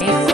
You.